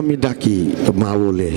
আমি ডাকি মা বলে।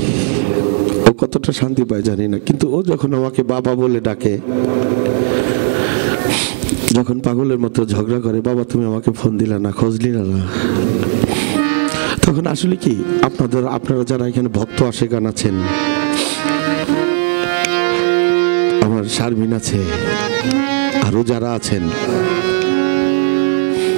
ও কতটা শান্তি পায় জানি না, কিন্তু ও যখন আমাকে বাবা বলে ডাকে, যখন পাগলের মতো ঝগড়া করে, বাবা, তুমি আমাকে ফোন দিলা না, খোঁজ নিলা না। তখন আসলে কি, আপনাদের, আপনারা যারা এখানে ভক্ত আসে আশেগান আছেন, আমার শারমিন আছে আরও যারা আছেন,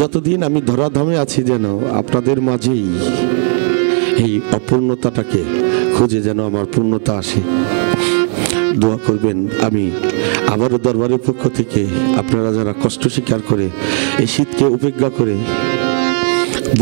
যতদিন আমি ধরাধামে আছি যেন, আপনাদের মাঝেই এই অপূর্ণতাটাকে খুঁজে যেন আমার পূর্ণতা আসে। দোয়া করবেন আমি আবারও দরবারের পক্ষ থেকে আপনারা যারা কষ্ট স্বীকার করে এই শীতকে উপেক্ষা করে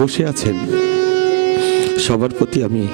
বসে আছেন, সবার প্রতি আমি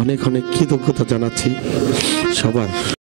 অনেক অনেক কৃতজ্ঞতা জানাচ্ছি। সবার